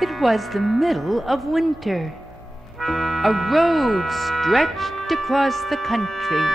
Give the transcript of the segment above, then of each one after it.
It was the middle of winter. A road stretched across the country.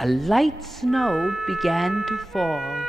A light snow began to fall.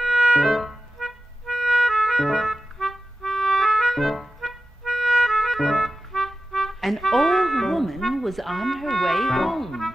An old woman was on her way home.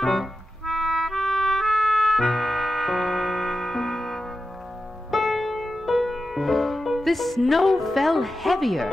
The snow fell heavier.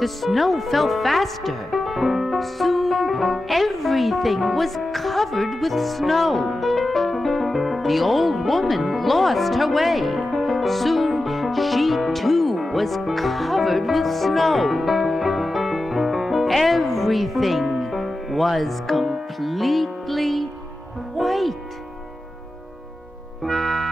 The snow fell faster. Soon everything was covered with snow. The old woman lost her way. Soon she too was covered with snow. Everything was completely white.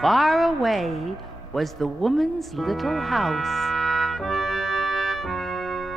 Far away was the woman's little house.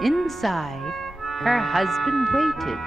Inside, her husband waited.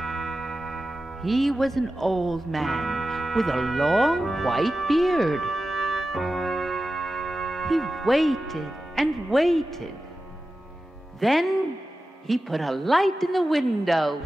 He was an old man with a long white beard. He waited and waited. Then he put a light in the window.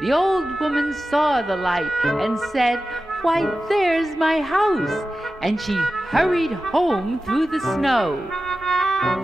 The old woman saw the light and said, Why, there's my house. And she hurried home through the snow.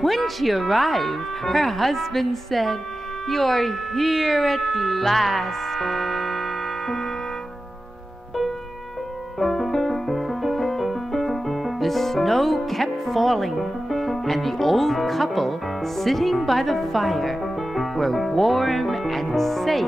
When she arrived, her husband said, You're here at last. The snow kept falling, and the old couple sitting by the fire were warm and safe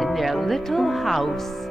in their little house.